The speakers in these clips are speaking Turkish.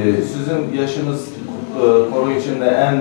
e, sizin yaşınız e, koro içinde en e,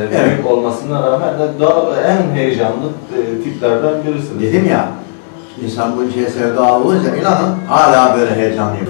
büyük Evet. olmasına rağmen de daha en heyecanlı e, tiplerden birisiniz. Dedim ya, insan bu işe sevdalı olunca inanın hala böyle heyecanlıyım.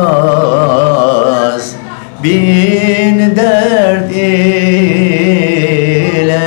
Anlatılmaz bin dert ile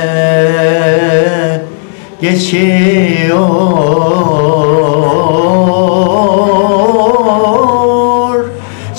geçiyor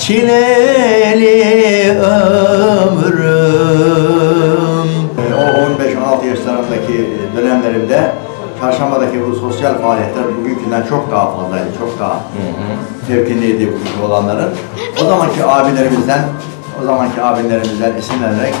çileli ömrüm. O 15-16 yaşlarındaki dönemlerimde Çarşamba'daki bu sosyal faaliyetler bugünkünden çok daha fazlaydı, çok daha fevkindeydi bu olanların. O zamanki abilerimizden, o zamanki abilerimizden esinlenerek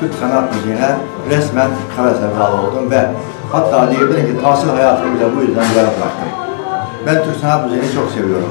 Türk sanat müziğine resmen kara sevdalı oldum ve hatta diyebilirim ki tahsil hayatımı bile bu yüzden yarım bıraktım. Ben Türk sanat müziğini çok seviyorum.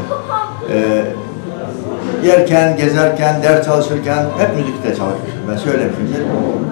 Ee, yerken, gezerken, ders çalışırken hep müzikte çalışmışım. Ben söylemişimdir.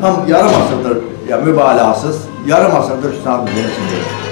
Tam yarım asırdır, ya mübalağasız, yarım asırdır şu sanat müziğinin içindeyim.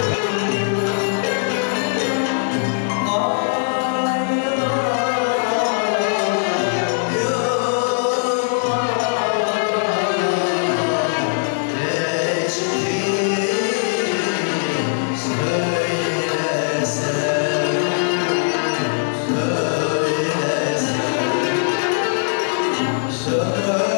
love.